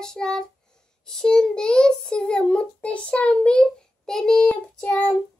arkadaşlar. Şimdi size muhteşem bir deney yapacağım.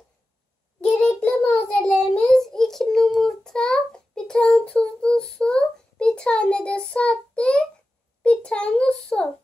Gerekli malzemelerimiz iki yumurta, bir tane tuzlu su, bir tane de sade, bir tane su.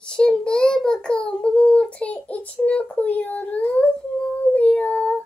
Şimdi bakalım bu yumurtayı içine koyuyoruz. Ne oluyor?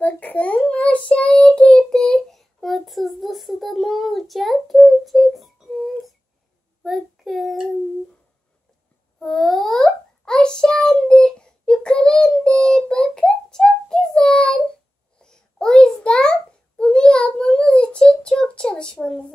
Bakın aşağıya girdi. Ama tuzlu suda ne olacak göreceksiniz.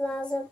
lazım.